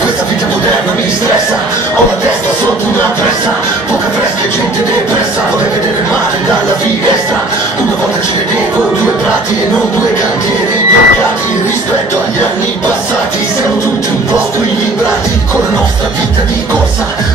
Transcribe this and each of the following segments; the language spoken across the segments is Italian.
Questa vita moderna mi stressa Ho la testa sotto una pressa Poca fresca e gente depressa Vorrei vedere il mare dalla finestra. Una volta ci vedevo due prati e non due cantieri bloccati Rispetto agli anni passati. Siamo tutti un po' squilibrati Con la nostra vita di corsa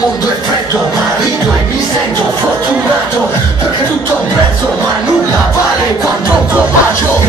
mondo è freddo ma rido e mi sento fortunato Perché tutto ha un prezzo ma nulla vale quanto un tuo bacio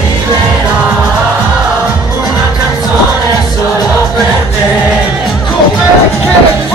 Una canzone solo per te. Come che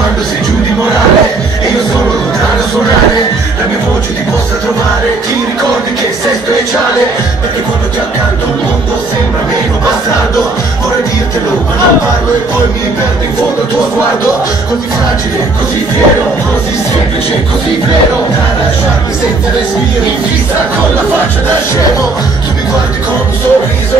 quando sei giù di morale E io sono lontano a suonare La mia voce ti possa trovare Ti ricordi che sei speciale Perché quando ti accanto il mondo sembra meno bastardo Vorrei dirtelo ma non parlo E poi mi perdo in fondo al tuo sguardo Così fragile, così fiero Così semplice, così vero Da lasciarmi senza respiro In fissa con la faccia da scemo Tu mi guardi con un sorriso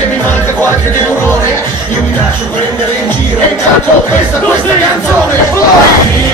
che mi manca qualche neurone Io mi lascio prendere in giro. E intanto questa, questa canzone. Vai!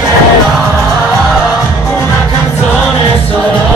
Una canzone solo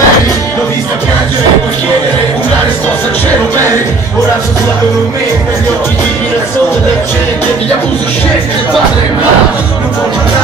Mary l'ho vista piangere puoi chiedere una risposta al cielo Mary. Ora sono sulla loro mente negli occhi di minazione del gente degli abusi scelti del padre ma non può parlarmi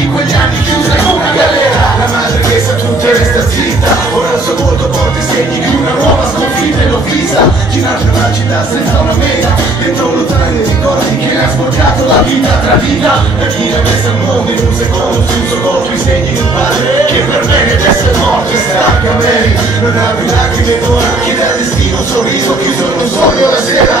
piace una città senza una meta. Dentro lo zaino ricordi che ne ha sporcato la vita tradita Per chi deve al mondo in un secondo su un solo colpo i segni di un padre Che per me ne adesso è morto. E sarà cameri Non ha apri lacrime d'ora che dal destino un sorriso chiuso in un sogno la sera.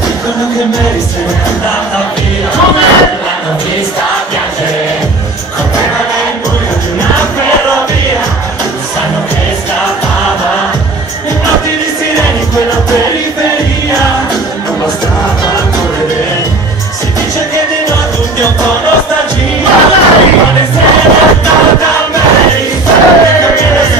Dicono che meriti, andata via, andata via.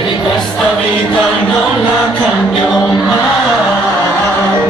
Dicevi questa vita non la cambio mai.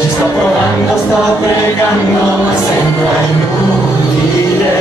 Ci sto provando, sto pregando ma sembra inutile.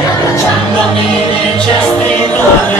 E abbracciandomi dicesti tornerai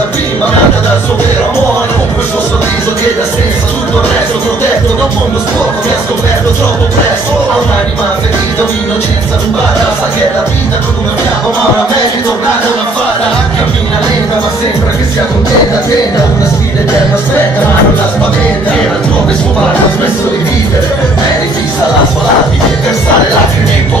presto Ha un'anima ferita, un'innocenza rubata Sa che è la vita con una fiamma Ma ora Mary è tornata una fata Cammina lenta ma sembra che sia contenta Tenta una sfida eterna aspetta ma non la spaventa. Era altrove suo padre ha smesso di vivere Mary fissa la sua lapide per stare lacrime impossibili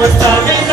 was talking